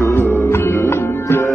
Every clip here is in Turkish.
düşününce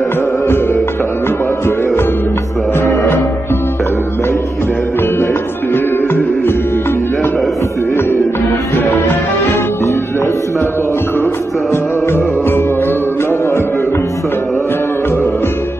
tanımadımsa Sevmek ne demektir bilemezsin sen. Bir bakıp da ağlamadımsa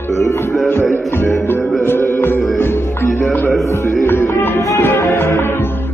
Özlemek ne demek bilemezsin sen.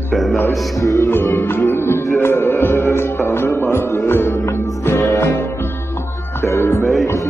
Sen aşkı ömrünce tanımadın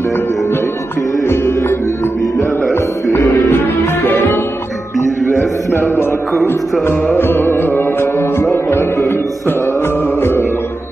ne demektir bilemezsin. Sen Bir resme bakıp da ağlamadınsa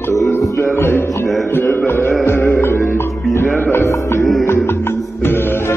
Özlemek ne demek bilemezsin. Sen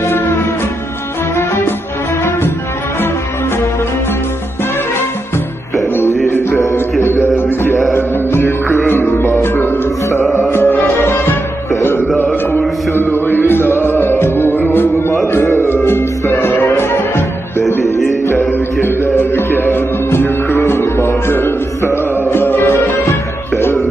Beni terk ederken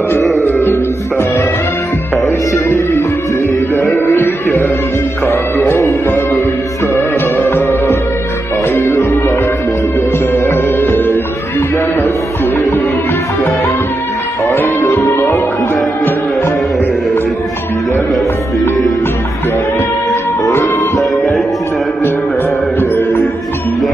love you.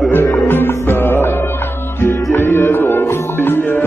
Kaybolmadınsa Geceye dost diye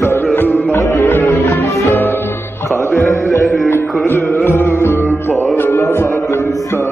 sarılmadınsa Kadehleri kırıp ağlamadınsa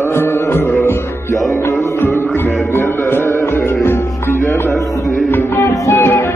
Yalnızlık ne demek bilemezsin sen.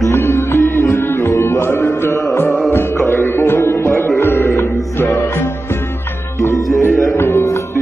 Bildiğin yollarda kaybolmadınsa Geceye dost diye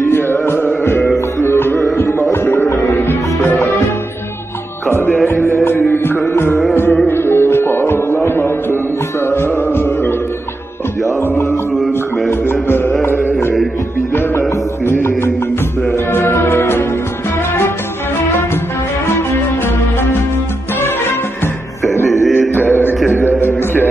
Kadehleri kırıp ağlamadınsa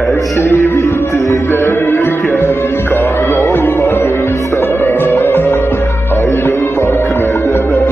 Her şey bitti derken kahrolmadımsa Ayrılmak ne demek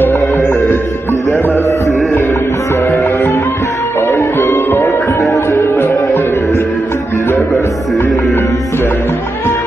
bilemezsin sen. Ayrılmak ne demek bilemezsin sen.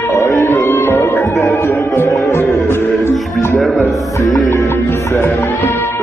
Ayrılmak ne demek bilemezsin sen.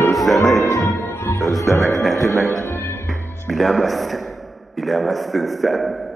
Özlemek, özlemek ne demek bilemezsin, bilemezsin sen